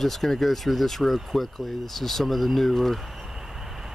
just going to go through this real quickly. This is some of the newer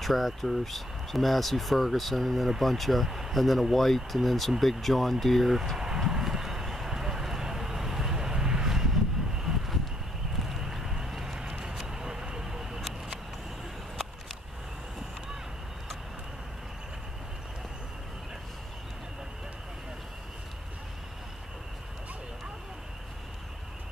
tractors. Some Massey Ferguson and then a bunch of, and then a white and then some big John Deere.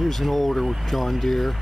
Here's an older John Deere.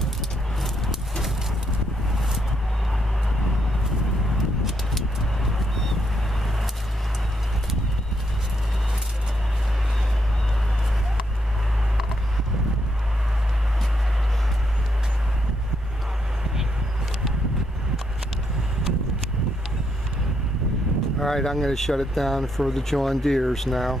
Alright, I'm going to shut it down for the John Deeres now.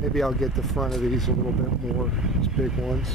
Maybe I'll get the front of these a little bit more, these big ones.